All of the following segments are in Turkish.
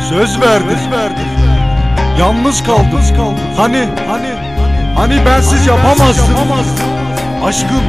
Söz verdin. Yalnız kaldım. Hani hani hani bensiz yapamazdım. Aşkım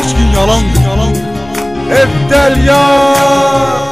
aşkın yalandı. Eftel ya.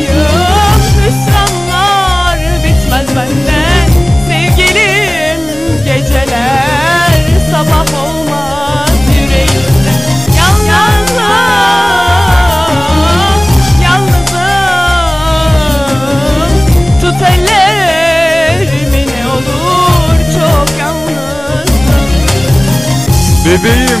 Bebeğim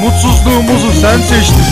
mutsuzluğumuzu sen seçtin.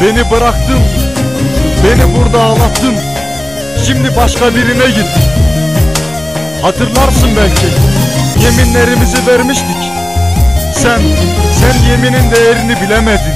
Beni bıraktın. Beni burada ağlattın. Şimdi başka birine gittin. Hatırlarsın belki. Yeminlerimizi vermiştik. Sen, sen yeminin değerini bilemedin.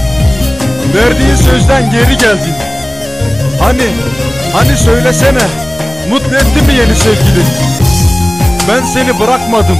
Verdiğin sözden geri geldin. Hani, hani söylesene. Mutlu etti mi yeni sevgilin? Ben seni bırakmadım.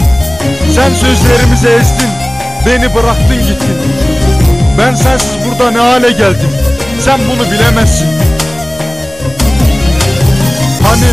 Sen sözlerimizi ezdin. Beni bıraktın gittin. Ben sensiz burada ne hale geldim. Sen bunu bilemezsin. Hani,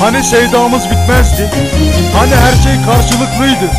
hani sevdamız bitmezdi. Hani her şey karşılıklıydı.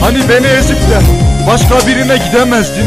Hani beni ezip de başka birine gidemezdin.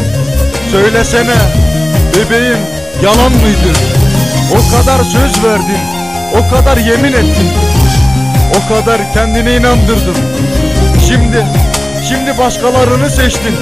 Söylesene bebeğim yalan mıydı? O kadar söz verdin. O kadar yemin ettin. O kadar kendine inandırdın. Şimdi, şimdi başkalarını seçtin.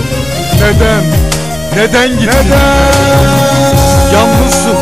Neden? Neden gittin? Neden? Yalnızsın.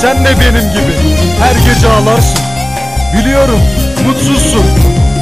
Sen de benim gibi. Her gece ağlarsın. Biliyorum, mutsuzsun.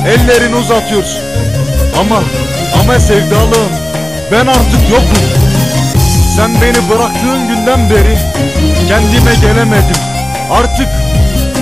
Ellerini uzatıyorsun. Ama, ama sevdalığım, ben artık yokum. Sen beni bıraktığın günden beri kendime gelemedim. Artık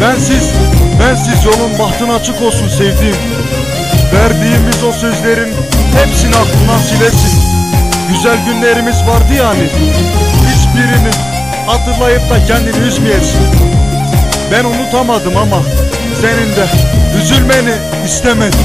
bensiz, bensiz yolun bahtın açık olsun sevdiğim. Verdiğimiz o sözlerin hepsini aklından silesin. Güzel günlerimiz vardı yani. Hiçbirini hatırlayıp da kendini üzmeyesin. Ben unutamadım ama senin de üzülmeni istemedim.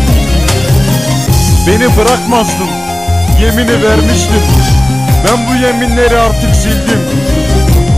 Beni bırakmazdın. Yemini vermiştin. Ben bu yeminleri artık sildim.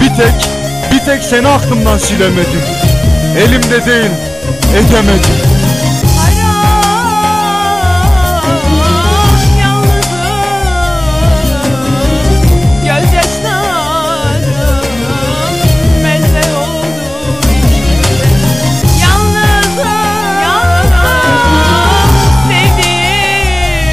Bir tek, bir tek seni aklımdan silemedim. Elimde değil, edemedim.